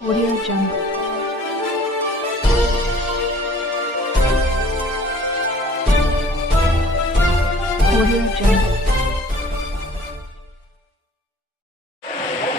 Audio Jungle.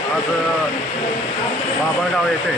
आज बाबळगाव येथे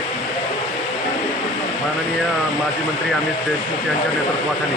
माननीय माजी मंत्री अमित देशमुख यांच्या नेतृत्वाखाली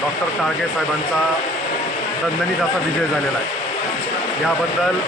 डॉक्टर ताळगे साहेबांचा दणदणीत असा विजय झालेला आहे याबद्दल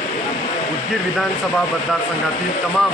उदगीर विधानसभा मतदारसंघातील तमाम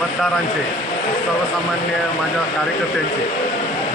मतदारांचे सर्वसामान्य माझ्या कार्यकर्त्यांचे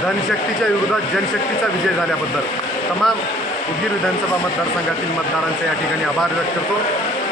धनशक्तीच्या विरोधात जनशक्तीचा विजय झाल्याबद्दल तमाम उदगीर विधानसभा मतदारसंघातील मतदारांचे या ठिकाणी आभार व्यक्त करतो.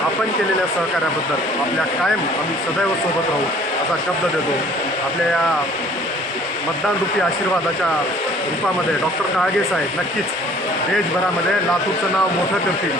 आपण केलेल्या सहकार्याबद्दल आपल्या कायम आम्ही सदैव सोबत राहू असा शब्द देतो. आपल्या या मतदान रूपी आशीर्वादाच्या रूपामध्ये डॉक्टर काळगे साहेब नक्कीच देशभरामध्ये लातूरचं नाव मोठं करतील.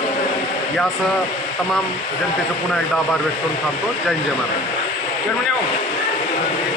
यासह तमाम जनतेचं पुन्हा एकदा आभार व्यक्त करून थांबतो. जय जय महाराज Terminal.